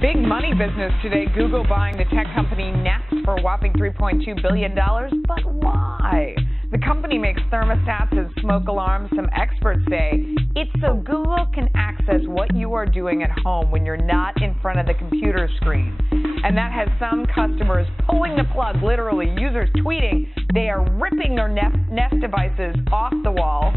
Big money business today. Google buying the tech company Nest for a whopping $3.2 billion. But why? The company makes thermostats and smoke alarms. Some experts say it's so Google can access what you are doing at home when you're not in front of the computer screen. And that has some customers pulling the plug, literally, users tweeting they are ripping their Nest devices off the wall.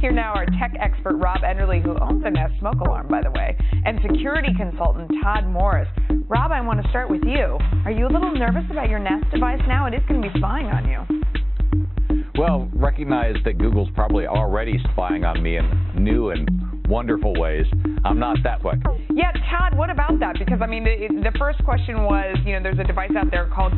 Here now our tech expert Rob Enderle, who owns a Nest smoke alarm, by the way, and security consultant Todd Morris. Rob, I want to start with you. Are you a little nervous about your Nest device now? It is going to be spying on you. Well, recognize that Google's probably already spying on me in new and wonderful ways. I'm not that way. Yeah, Todd, what about that? Because, I mean, the, the, first question was, you know, there's a device out there called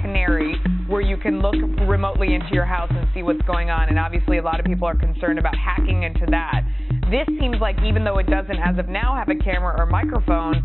Canary where you can look remotely into your house and see what's going on. And obviously, a lot of people are concerned about hacking into that. This seems like, even though it doesn't, as of now, have a camera or microphone,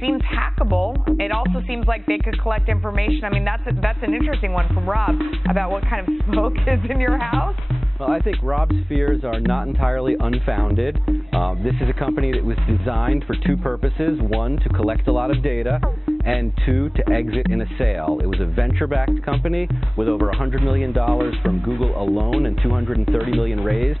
seems hackable. It also seems like they could collect information. I mean, that's a, that's an interesting one from Rob about what kind of smoke is in your house. Well, I think Rob's fears are not entirely unfounded. Uh, this is a company that was designed for two purposes. One, to collect a lot of data, and two, to exit in a sale. It was a venture-backed company with over $100 million from Google alone and 230 million raised.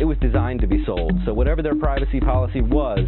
It was designed to be sold. So whatever their privacy policy was,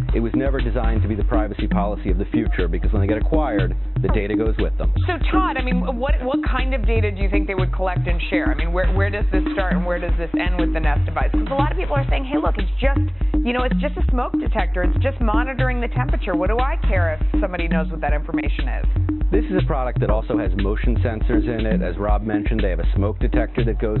it was never designed to be the privacy policy of the future because when they get acquired, the data goes with them. So Todd, I mean, what what kind of data do you think they would collect and share? I mean, where where does this start and where does this end with the Nest device? Because a lot of people are saying, hey, look, it's just you know, it's just a smoke detector. It's just monitoring the temperature. What do I care if somebody knows what that information is? This is a product that also has motion sensors in it. As Rob mentioned, they have a smoke detector that goes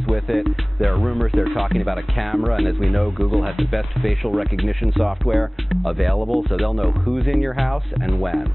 with it. There are rumors they're talking about a camera, and as we know, Google has the best facial recognition software available, so they'll know who's in your house and when.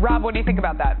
Rob, what do you think about that?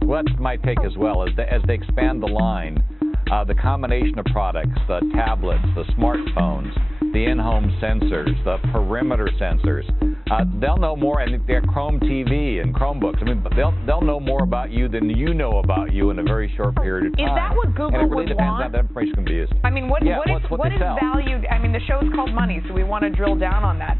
Well, that's my take as well. As they, as they expand the line, uh, the combination of products, the tablets, the smartphones, the in-home sensors, the perimeter sensors. Uh, they'll know more, and their Chrome TV and Chromebooks. I mean, they'll they'll know more about you than you know about you in a very short period of time. Is that what Google and it really would depends want? how that information can be used. I mean, what yeah, what is, what, what is valued? I mean, the show is called Money, so we want to drill down on that.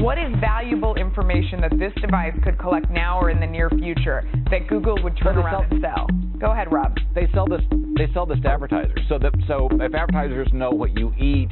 What is valuable information that this device could collect now or in the near future that Google would turn around sell, and sell? Go ahead, Rob. They sell this. They sell this to advertisers. So that so if advertisers know what you eat,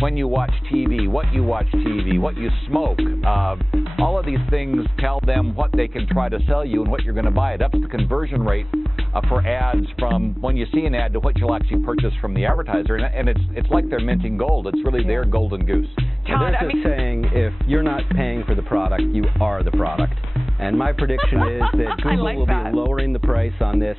when you watch TV, what you watch TV, what you smoke, uh, all of these things tell them what they can try to sell you and what you're going to buy. It ups the conversion rate uh, for ads from when you see an ad to what you'll actually purchase from the advertiser, and, and it's it's like they're minting gold. It's really their golden goose. Todd, there's I a mean, saying: if you're not paying for the product, you are the product. And my prediction is that Google like will that. be lowering the price on this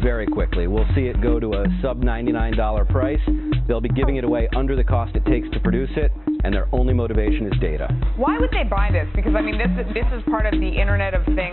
very quickly. We'll see it go to a sub $99 price. They'll be giving it away under the cost it takes to produce it, and their only motivation is data. Why would they buy this? Because I mean, this is, this is part of the Internet of Things,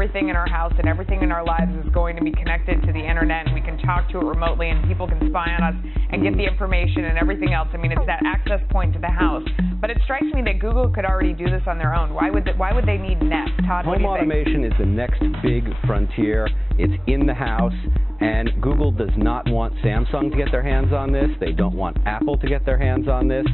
everything in our house and everything in our lives is going to be connected to the internet, and we can talk to it remotely, and people can spy on us and get the information and everything else. I mean, it's that access point to the house. But it strikes me that Google could already do this on their own. Why would they, why would they need Nest? Todd, Home automation think? is the next big frontier. It's in the house, and Google does not want Samsung to get their hands on this. They don't want Apple to get their hands on this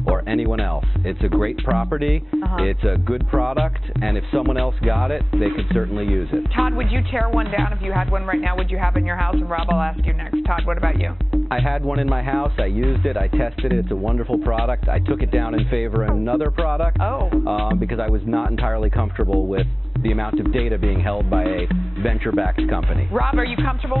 or anyone else. It's a great property. Uh-huh. It's a good product, and if someone else got it, they could certainly use it. Todd, would you tear one down if you had one right now? Would you have it in your house? And Rob, I'll ask you next. Todd, what about you? I had one in my house. I used it. I tested it. It's a wonderful product. I took it down in favor of another product oh. um, because I was not entirely comfortable with the amount of data being held by a venture-backed company. Rob, are you comfortable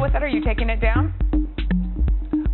with it? Are you taking it down?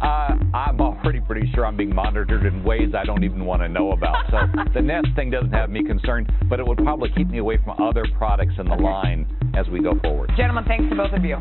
Uh, I'm already pretty sure I'm being monitored in ways I don't even want to know about. So the Nest thing doesn't have me concerned, but it would probably keep me away from other products in the okay. line as we go forward. Gentlemen, thanks to both of you.